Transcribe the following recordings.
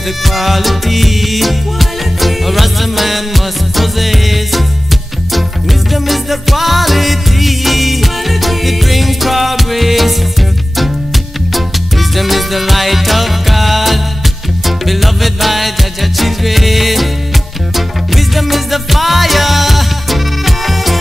is the quality a Rasta man must possess. Wisdom is the quality, it brings progress. Wisdom is the light of God, beloved by Jah Jah. Wisdom is the fire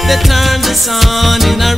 that turns the sun in our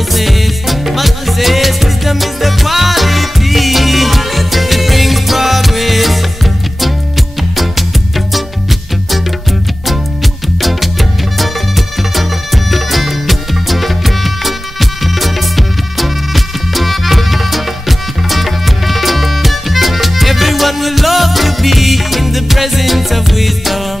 Everyone will love to be in the presence of wisdom.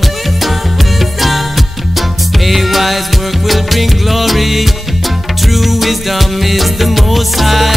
A wise work will bring glory. True wisdom is the most high.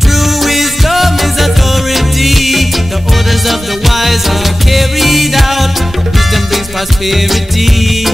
True wisdom is authority. The orders of the wise are carried out. Wisdom brings prosperity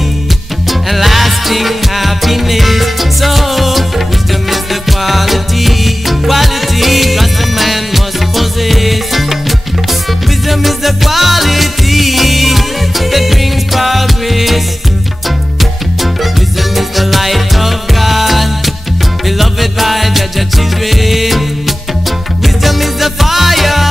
and lasting happiness.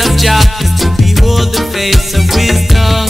Of Jah is to behold the face of wisdom.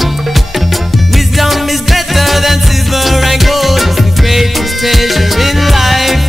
Wisdom is better than silver and gold. It's the greatest treasure in life.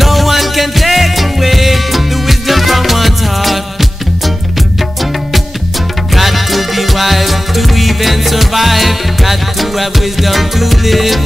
No one can take away the wisdom from one's heart. Got to be wise to even survive. Got to have wisdom to live.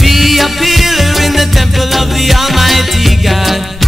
Be a pillar in the temple of the Almighty God.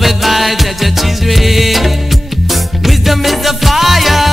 Beloved by Jah Jah children. Wisdom is the fire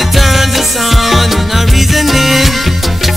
that turns the sun in our reasoning.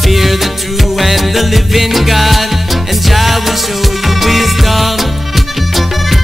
Fear the true and the living God, and Jah will show you wisdom.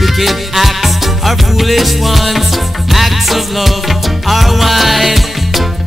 Wicked acts are foolish ones, acts of love are wise.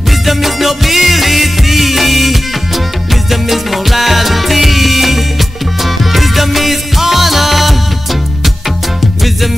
Wisdom is nobility,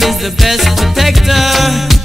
is the best protector.